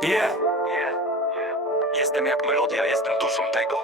Yeah. Jestem jak melodia, jestem duszą tego.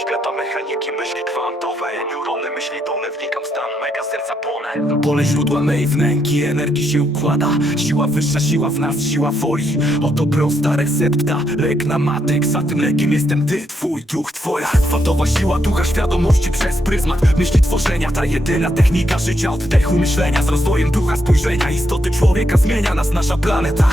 Świata mechaniki, myśli kwantowe. Neurony, myśli dolne, wnikam w stan Mega serca płonę. Pole źródła mej wnęki, energii się układa. Siła wyższa, siła w nas, siła woli. Oto prosta recepta Lek na matyk, za tym lekiem jestem ty Twój duch, twoja. Kwantowa siła Ducha świadomości przez pryzmat. Myśli tworzenia, ta jedyna technika życia. Oddechu myślenia, z rozwojem ducha spojrzenia. Istoty człowieka zmienia nas nasza planeta.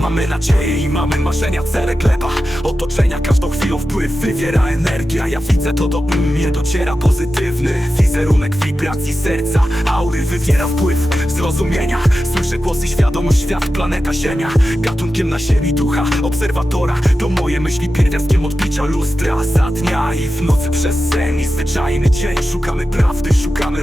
Mamy nadzieję i mamy marzenia, cele gleba. Otoczenia każdą wpływ wywiera energia Ja widzę to do mnie dociera pozytywny Wizerunek wibracji serca Aury wywiera wpływ zrozumienia. Słyszę głosy świadomość, świat, planeta ziemia. Gatunkiem na ziemi ducha, obserwatora To moje myśli pierwiastkiem odbicia lustra. Za dnia i w nocy przez sen i zwyczajny dzień. Szukamy prawdy, szukamy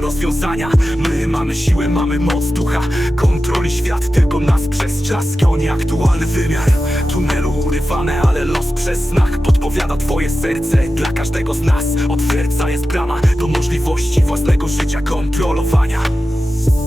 rozwiązania. My mamy siłę, mamy moc ducha. Kontroli świat tylko nas przez czas. To nieaktualny wymiar Tunelu urywane, ale los przez snach Podpowiada twoje serce dla każdego z nas. Od serca jest brama do możliwości własnego życia kontrolowania.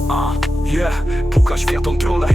A, yeah, puka światą trole.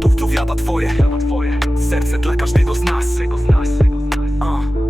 To wdowiada twoje Serce dla każdego z nas. A, a.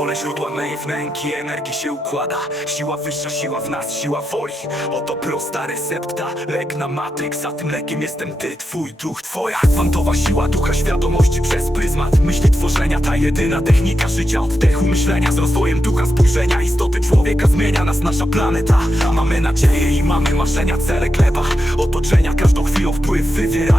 Pole źródła mej wnęki, energii się układa. Siła wyższa, siła w nas, siła woli. Oto prosta recepta, lek na matryk. Za tym lekiem jestem ty, twój duch, twoja Kwantowa siła ducha świadomości przez pryzmat. Myśli tworzenia, ta jedyna technika życia Oddechu myślenia, z rozwojem ducha spojrzenia Istoty człowieka zmienia nas nasza planeta. A mamy nadzieję i mamy marzenia, cele gleba Otoczenia. Każdą chwilą wpływ wywiera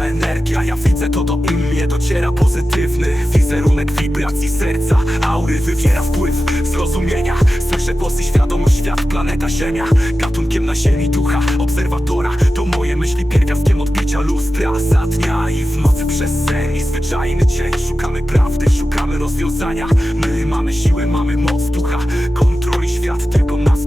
energia. Ja widzę to do mnie dociera pozytywny Wizerunek wibracji serca Aury wywiera wpływ zrozumienia. Słyszę głosy świadomość, świat, planeta ziemia. Gatunkiem na ziemi ducha, obserwatora. To moje myśli pierwiastkiem odbicia lustra. Za dnia i w nocy przez sen i zwyczajny dzień Szukamy prawdy, szukamy rozwiązania. My mamy siłę, mamy moc ducha. Kontroli świat tylko nas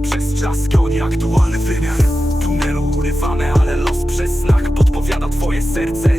przez czas To nieaktualny wymiar. Tunelu urywane, ale los przez snach Podpowiada twoje serce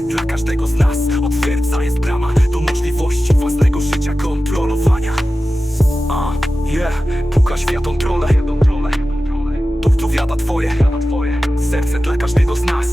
trole To wdowiada twoje. Serce dla każdego z nas.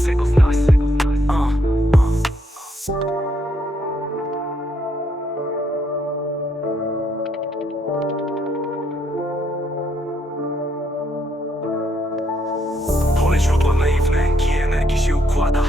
Pole źródła wnęki, energii się układa.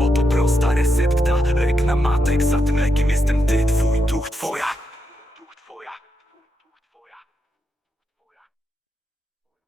Oto prosta recepta, lek na matek. Za tym lekiem jestem